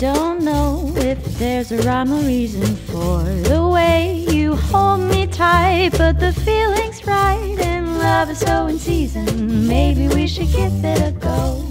don't know if there's a rhyme or reason for the way you hold me tight, but the feeling's right and love is so in season. Maybe we should give it a go.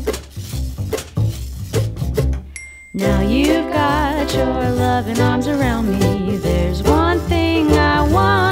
Now you've got your loving arms around me. There's one thing I wanna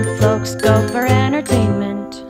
Some folks go for entertainment.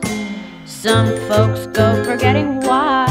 Some folks go for getting wild.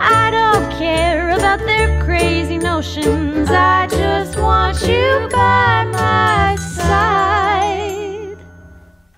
I don't care about their crazy notions. I just want you by my side.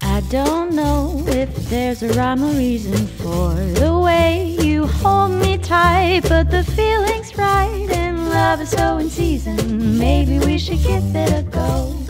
I don't know if there's a rhyme or reason for the way you hold me tight, but the feeling's right and love is so in season. Maybe we should give it a go.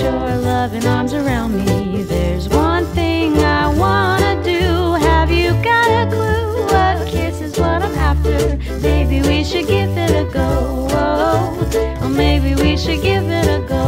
Your loving arms around me. There's one thing I wanna do. Have you got a clue? A kiss is what I'm after. Maybe we should give it a go. Oh, or maybe we should give it a go.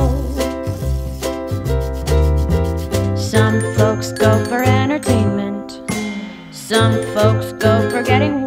Some folks go for entertainment. Some folks go for getting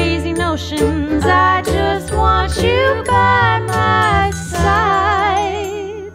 crazy notions. I just want you by my side.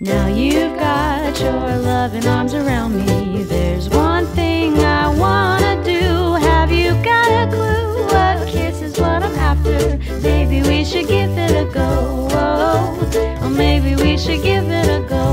Now you've got your loving arms around me. There's one thing I wanna do. Have you got a clue? A kiss is what I'm after. Maybe we should give it a go. Oh, or maybe we should give it a go.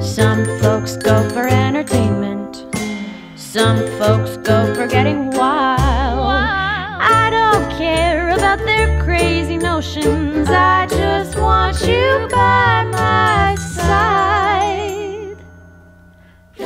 Some folks go for entertainment. Some folks go for getting wild. I don't care about their crazy notions. I just want you by my side.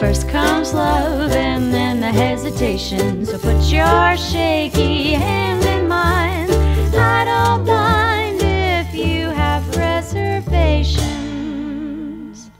First comes love and then the hesitation. So put your shaky hand in mine. I don't mind if you have reservations.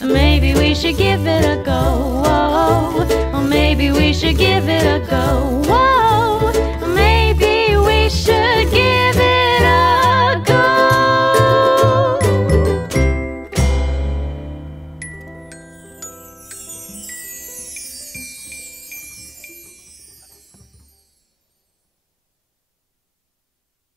Maybe we should give it a go. Maybe we should give it a go. Whoa.